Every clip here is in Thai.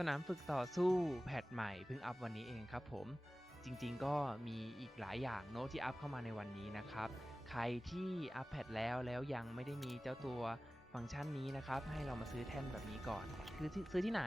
สนามฝึกต่อสู้แพทใหม่เพิ่งอัพวันนี้เองครับผมจริงๆ ก็มีอีกหลายอย่างโน้ตที่อัพเข้ามาในวันนี้นะครับ ใครที่อัพแพทแล้วแล้วยังไม่ได้มีเจ้าตัวฟังก์ชันนี้นะครับ ให้เรามาซื้อแท่นแบบนี้ก่อน คือที่ซื้อที่ไหน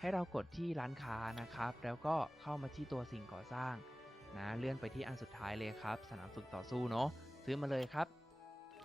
ให้เรากดที่ร้านค้านะครับ แล้วก็เข้ามาที่ตัวสิ่งก่อสร้างนะเลื่อนไปที่อันสุดท้ายเลยครับ สนามฝึกต่อสู้เนาะซื้อมาเลยครับ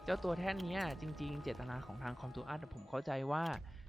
เจ้าตัวแท่นนี้จริง ๆ เจตนาของทางคอมทูอาร์ผมเข้าใจว่า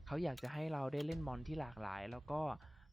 เขาอยากจะให้เราได้เล่นมอนที่หลากหลาย แล้วก็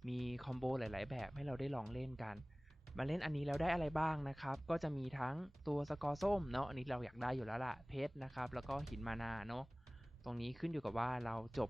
มีคอมโบหลาย ๆ แบบให้เราได้ลองเล่นกัน มาเล่นอันนี้แล้วได้อะไรบ้างนะครับ ก็จะมีทั้งตัวสกอร์ส้มเนาะอันนี้เราอยากได้อยู่แล้วล่ะเพชรนะครับ แล้วก็หินมานาเนาะตรงนี้ขึ้นอยู่กับว่าเราจบ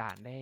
ด่านได้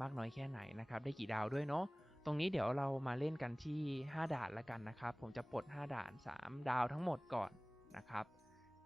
มากน้อยแค่ไหนนะครับ ได้กี่ดาวด้วยเนาะตรงนี้เดี๋ยวเรามาเล่นกันที่ 5 ด่านละกันนะครับ ผมจะปลด 5 ด่าน 3 ดาวทั้งหมดก่อนนะครับ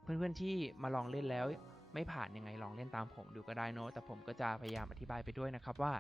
เพื่อนๆที่มาลองเล่นแล้ว ไม่ผ่านยังไงลองเล่นตามผมดูก็ได้เนอะแต่ผมก็จะพยายามอธิบายไปด้วยนะครับว่า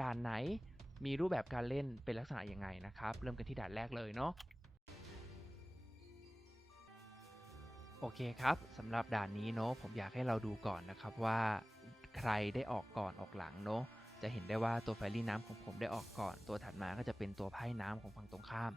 ด่านไหนมีรูปแบบการเล่นเป็นลักษณะยังไงนะครับ เริ่มกันที่ด่านแรกเลยเนาะโอเคครับสำหรับด่านนี้เนาะผมอยากให้เราดูก่อนนะครับว่าใครได้ออกก่อนออกหลังเนาะจะเห็นได้ว่าตัวไฟรี่น้ำของผมได้ออกก่อน ตัวถัดมาก็จะเป็นตัวไพ่น้ำของฝั่งตรงข้าม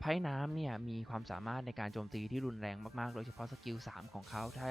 ไพ่น้ำเนี่ยมีความสามารถในการโจมตีที่รุนแรงมากๆ โดยเฉพาะสกิล3ของเขาถ้า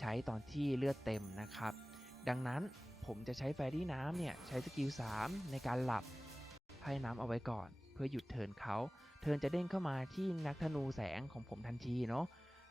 ใช้ตอนที่เลือดเต็มนะครับ ดังนั้นผมจะใช้แฟรี่น้ำเนี่ยใช้สกิล 3 ในการหลับไพ่น้ำเอาไว้ก่อน เพื่อหยุดเทินเขา เทินจะเด้งเข้ามาที่นักธนูแสงของผมทันทีเนาะ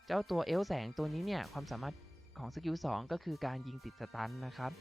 เจ้าตัวเอลแสงตัวนี้เนี่ยความสามารถของสกิล 2 ก็คือการยิงติดสตันนะครับ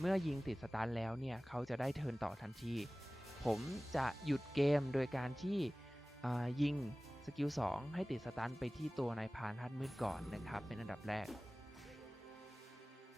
เมื่อยิงติดสตันแล้วเนี่ยเขาจะได้เทินต่อทันที ผมจะหยุดเกมโดยการที่ยิงสกิล 2 ให้ติดสตันไปที่ตัวนายพรานทัดมืดก่อนนะครับ เป็นอันดับแรก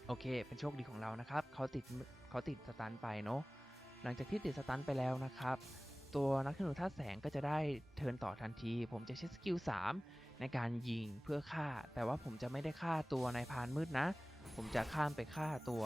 โอเค เป็นโชคดีของเรานะครับเขาติดเขาติดสตันไปเนาะหลังจากที่ติดสตันไปแล้วนะครับ ตัวนักธนูท่าแสงก็จะได้เทินต่อทันที ผมจะใช้สกิล3ในการยิงเพื่อฆ่า แต่ว่าผมจะไม่ได้ฆ่าตัวนายพานมืดนะ ผมจะข้ามไปฆ่าตัว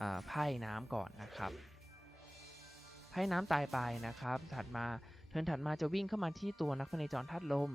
อ่าไพ่น้ำก่อนนะครับไพ่น้ำตายไปนะครับ ถัดมาเทินถัดมาจะวิ่งเข้ามาที่ตัวนักพเนจรธาตุลม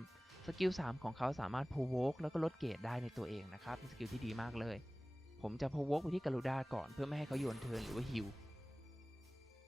สกิล3ของเขาสามารถพูโวกแล้วก็ลดเกรดได้ในตัวเองนะครับเป็นสกิลที่ดีมากเลย ผมจะพวกไปที่กรุดาก่อนเพื่อไม่ให้เขาโยนเทินหรือว่าฮิว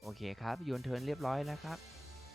โอเคครับโยนเทินเรียบร้อยแล้วครับ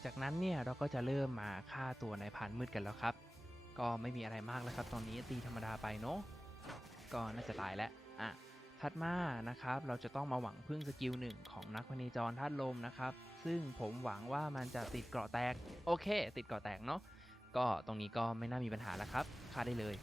จากนั้นเนี่ยเราก็จะเริ่มมาฆ่าตัวนายพานมืดกันแล้วครับ ก็ไม่มีอะไรมากแล้วครับ ตอนนี้ตีธรรมดาไปเนาะก็น่าจะตายแล้วอะถัดมานะครับเราจะต้องมาหวังพึ่งสกิลหนึ่งของนักพเนจรธาตุลมนะครับ ซึ่งผมหวังว่ามันจะติดเกราะแตก โอเค ติดเกราะแตกเนาะก็ตรงนี้ก็ไม่น่ามีปัญหาแล้วครับฆ่าได้เลย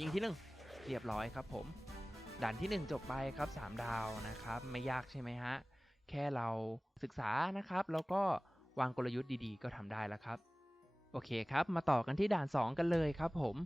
ยิงที่หนึ่งเรียบร้อยครับผมด่านที่ 1 จบไปครับ 3 ดาวนะครับ ไม่ยากใช่ไหมฮะ แค่เราศึกษานะครับ แล้วก็วางกลยุทธ์ดีๆ ก็ทำได้แล้วครับ โอเคครับ มาต่อกันที่ด่าน 2 กันเลยครับผม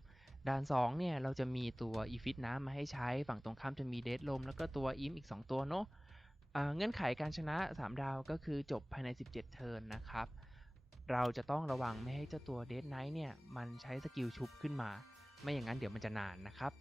ด่าน 2 เนี่ย เราจะมีตัวอีฟิตน้ำมาให้ใช้ฝั่งตรงข้ามจะมีเดดลม แล้วก็ตัวอิมอีก 2 ตัวเนาะเงื่อนไขการชนะ 3 ดาวก็คือจบภายใน 17 เทิร์นนะครับ เราจะต้องระวังไม่ให้เจ้าตัวเดดไนท์เนี่ยมันใช้สกิลชุบขึ้นมา ไม่อย่างนั้นเดี๋ยวมันจะนานนะครับ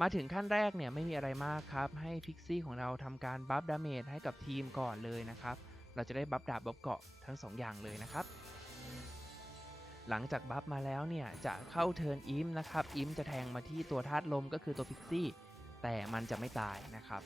มาถึงขั้นแรกเนี่ยไม่มีอะไรมากครับ ให้พิกซี่ของเราทำการบัฟดาเมจให้กับทีมก่อนเลยนะครับ เราจะได้บัฟดาบบัฟเกาะทั้ง 2 อย่างเลยนะครับ หลังจากบัฟมาแล้วเนี่ยจะเข้าเทิร์นอิมนะครับ อิมจะแทงมาที่ตัวธาตุลมก็คือตัวพิกซี่ แต่มันจะไม่ตายนะครับ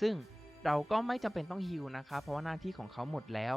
ซึ่งเราก็ไม่จำเป็นต้องฮิวนะครับ เพราะว่าหน้าที่ของเขาหมดแล้ว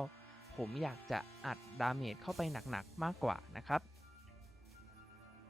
ผมอยากจะอัดดาเมจเข้าไปหนักๆมากกว่านะครับ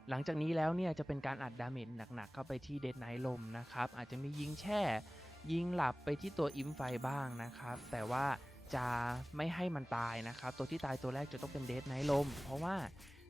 หลังจากนี้แล้วเนี่ยจะเป็นการอัดดาเมจหนักๆเข้าไปที่เดดไนท์ลมนะครับ อาจจะมียิงแช่ ยิงหลับไปที่ตัวอิมไฟบ้างนะครับ แต่ว่าจะไม่ให้มันตายนะครับ ตัวที่ตายตัวแรกจะต้องเป็นเดดไนท์ลม เพราะว่า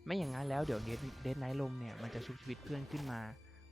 ไม่อย่างนั้นแล้วเดี๋ยวเดดไนท์ลมเนี่ยมันจะชุบชีวิตเพื่อนขึ้นมา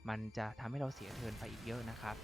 มันจะทำให้เราเสียเทินไปอีกเยอะนะครับ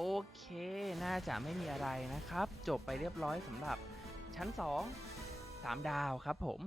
โอเค น่าจะไม่มีอะไรนะครับ จบไปเรียบร้อยสำหรับชั้น 2 3 ดาวครับผม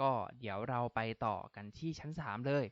ก็เดี๋ยวเราไปต่อกันที่ชั้น 3 เลย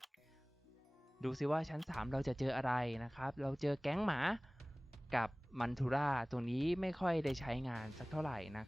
ดูซิว่าชั้น 3 เราจะเจออะไรนะครับ เราเจอแก๊งหมากับมันทูราตัวนี้ไม่ค่อยได้ใช้งานสักเท่าไหร่นะ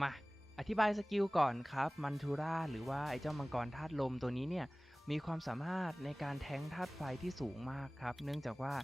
มา อธิบายสกิลก่อนครับ มันทูราหรือว่าไอ้เจ้ามังกรธาตุลมตัวนี้เนี่ย มีความสามารถในการแทงธาตุไฟที่สูงมากครับ เนื่องจากว่า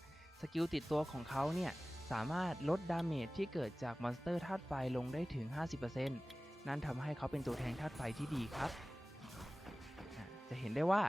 สกิลติดตัวของเขาเนี่ยสามารถลดดาเมจที่เกิดจากมอนสเตอร์ธาตุไฟลงได้ถึง 50%นั่นทำให้เขาเป็นตัวแทงธาตุไฟที่ดีครับ จะเห็นได้ว่า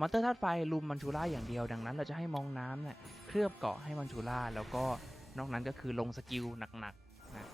มอนสเตอร์ธาตุไฟลุมมันชูล่าอย่างเดียวดังนั้นเราจะให้มองน้ำเนี่ยเคลือบเกาะให้มันชูล่าแล้วก็นอกนั้นก็คือลงสกิลหนักๆนะ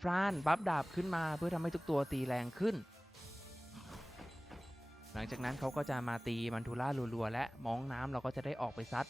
ฟรานบัฟดาบขึ้นมาเพื่อทำให้ทุกตัวตีแรงขึ้น ลังจากนั้นเขาก็จะมาตีมันทูล่ารัวๆและมองน้ำเราก็จะได้ออกไปซัด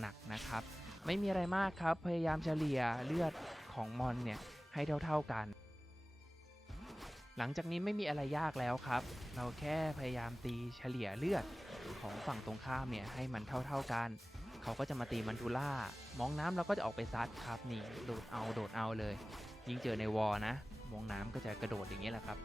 หนักๆนะครับ ไม่มีอะไรมากครับพยายามเฉลี่ยเลือดของมอนเนี่ยให้เท่าๆกัน หลังจากนี้ไม่มีอะไรยากแล้วครับ เราแค่พยายามตีเฉลี่ยเลือดของฝั่งตรงข้ามเนี่ยให้มันเท่าๆกัน เขาก็จะมาตีมันทูล่ามองน้ำเราก็จะออกไปซัดครับนี่โดดเอาโดดเอาเลย ยิ่งเจอในวอลนะมองน้ำก็จะกระโดดอย่างนี้ยแหละครับ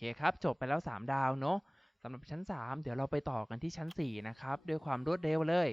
เคครับ จบไปแล้ว 3 ดาวเนาะสำหรับชั้น 3 เดี๋ยวเราไปต่อกันที่ชั้น 4 นะครับ ด้วยความรวดเร็วเลย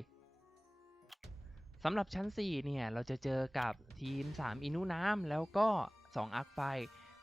สำหรับชั้น 4 เนี่ย เราจะเจอกับทีม 3 อินุน้ำแล้วก็ 2 อาร์คไฟ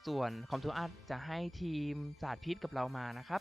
ส่วนคอมทูอาร์จะให้ทีมศาสตร์พิษกับเรามานะครับ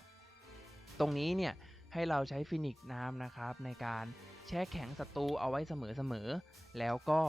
ตรงนี้เนี่ย ให้เราใช้ฟินิกซ์น้ำนะครับ ในการแช่แข็งศัตรูเอาไว้เสมอๆแล้วก็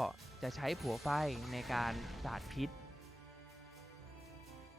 จะใช้ผัวไฟในการสาดพิษ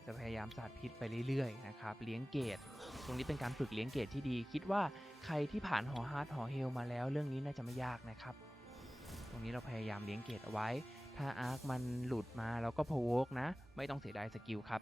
จะพยายามสาดพิษไปเรื่อยๆนะครับเลี้ยงเกตตรงนี้เป็นการฝึกเลี้ยงเกตที่ดี คิดว่าใครที่ผ่านหอฮาร์ดหอเฮลมาแล้ว เรื่องนี้น่าจะไม่ยากนะครับ ตรงนี้เราพยายามเลี้ยงเกตเอาไว้ ถ้าอาร์คมันหลุดมาเราก็พวกนะ ไม่ต้องเสียดายสกิลครับ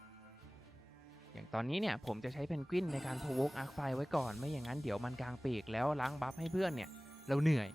อย่างตอนนี้เนี่ยผมจะใช้เพนกวินในการพวกอาร์คไฟไว้ก่อนไม่อย่างนั้นเดี๋ยวมันกลางปีกแล้วล้างบัฟให้เพื่อนเนี่ยเราเหนื่อย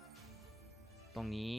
ตรงนี้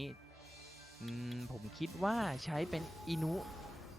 ผมคิดว่าใช้เป็นอินุ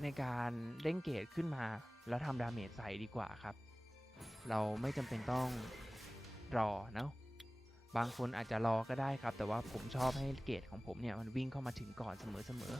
ในการเล่งเกตขึ้นมา แล้วทำดาเมจใส่ดีกว่าครับ เราไม่จำเป็นต้องรอเนาะบางคนอาจจะรอก็ได้ครับ แต่ว่าผมชอบให้เกตของผมเนี่ยมันวิ่งเข้ามาถึงก่อนเสมอ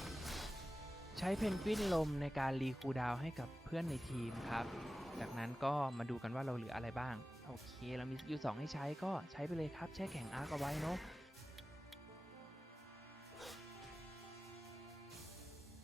ๆใช้เพนกวินลมในการรีคูดาวให้กับเพื่อนในทีมครับ จากนั้นก็มาดูกันว่าเราเหลืออะไรบ้าง โอเคเรามีสกิลสองให้ใช้ก็ใช้ไปเลยครับแช่แข็งอาร์คเอาไว้เนาะ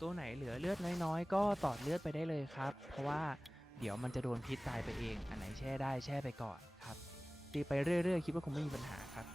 ตัวไหนเหลือเลือดน้อยๆ ก็ตอดเลือดไปได้เลยครับ เพราะว่าเดี๋ยวมันจะโดนพิษตายไปเอง อันไหนแช่ได้แช่ไปก่อนครับตีไปเรื่อยๆ คิดว่าคงไม่มีปัญหาครับ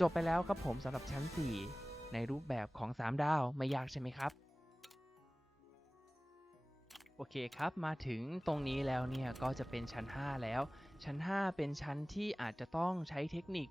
จบไปแล้วครับผมสำหรับชั้น 4 ในรูปแบบของ 3 ดาว ไม่ยากใช่ไหมครับ โอเคครับ มาถึงตรงนี้แล้วเนี่ยก็จะเป็นชั้น 5 แล้ว ชั้น 5 เป็นชั้นที่อาจจะต้องใช้เทคนิค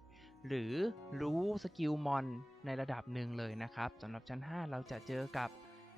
หรือรู้สกิลมอนในระดับหนึ่งเลยนะครับสำหรับชั้น 5 เราจะเจอกับ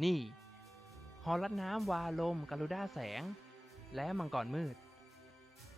นี่ฮอลัดน้ำวาลมกาลูด้าแสง และมังกรมืด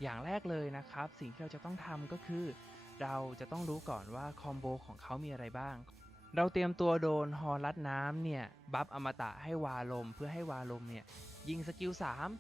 อย่างแรกเลยนะครับ สิ่งที่เราจะต้องทำก็คือ เราจะต้องรู้ก่อนว่าคอมโบของเขามีอะไรบ้าง เราเตรียมตัวโดนฮอลัดน้ำเนี่ย บัฟอมตะให้วาลมเพื่อให้วาลมเนี่ย ยิงสกิล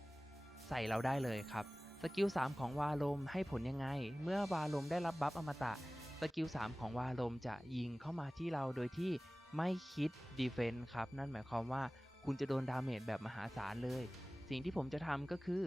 3 ใส่เราได้เลยครับ สกิล 3 ของวาลมให้ผลยังไง เมื่อวาลมได้รับบัฟอมตะ สกิล 3 ของวาลมจะยิงเข้ามาที่เราโดยที่ไม่คิดดีเฟน s ์ครับ นั่นหมายความว่าคุณจะโดนดาเมจแบบมหาศาลเลย สิ่งที่ผมจะทำก็คือ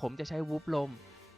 ผมจะใช้วูฟลม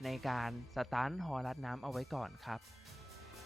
ในการสตันฮอลัดน้ำเอาไว้ก่อนครับ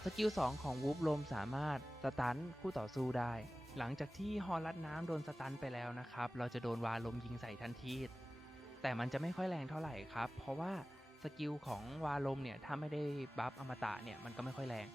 สกิล 2 ของวูฟลมสามารถสตันคู่ต่อสู้ได้ หลังจากที่ฮอลัดน้ำโดนสตันไปแล้วนะครับ เราจะโดนวาลมยิงใส่ทันที แต่มันจะไม่ค่อยแรงเท่าไหร่ครับ เพราะว่าสกิลของวาลมเนี่ย ถ้าไม่ได้บัฟอมตะเนี่ย มันก็ไม่ค่อยแรง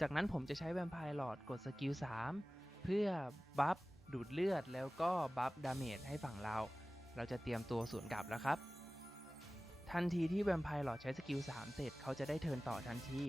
จากนั้นผมจะใช้แวมไพร์หลอดกดสกิล 3 เพื่อบัฟดูดเลือดแล้วก็บัฟดาเมจให้ฝั่งเรา เราจะเตรียมตัวสวนกลับแล้วครับ ทันทีที่แวมไพร์หลอดใช้สกิล3เสร็จเขาจะได้เทิร์นต่อทันที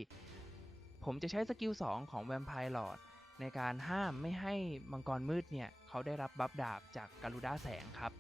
ผมจะใช้สกิล2ของแวมไพร์หลอดในการห้ามไม่ให้มังกรมืดเนี่ยเขาได้รับบัฟดาบจากการูด้าแสงครับ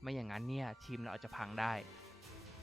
ไม่อย่างนั้นเนี่ยทีมเราอาจจะพังได้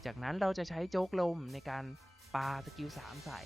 จากนั้นเราจะใช้โจ๊กลมในการปาสกิล3ใส่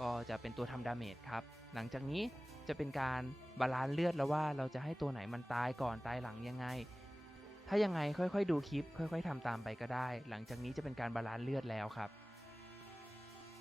ก็จะเป็นตัวทำดาเมจครับ หลังจากนี้จะเป็นการบาลานซ์เลือดแล้วว่าเราจะให้ตัวไหนมันตายก่อนตายหลังยังไง ถ้ายังไงค่อยๆ ดูคลิป ค่อย ๆทำตามไปก็ได้ หลังจากนี้จะเป็นการบาลานซ์เลือดแล้วครับ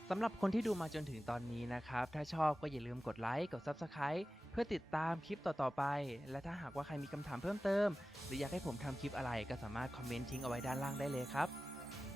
สำหรับคนที่ดูมาจนถึงตอนนี้นะครับ ถ้าชอบก็อย่าลืมกดไลค์กด Subscribe เพื่อติดตามคลิปต่อๆไป และถ้าหากว่าใครมีคำถามเพิ่มเติม หรืออยากให้ผมทำคลิปอะไรก็สามารถคอมเมนต์ทิ้งเอาไว้ด้านล่างได้เลยครับ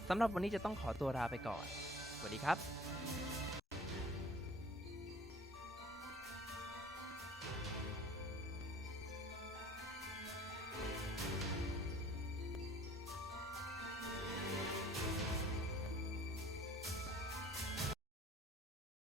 สำหรับวันนี้จะต้องขอตัวลาไปก่อน สวัสดีครับ